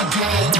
again.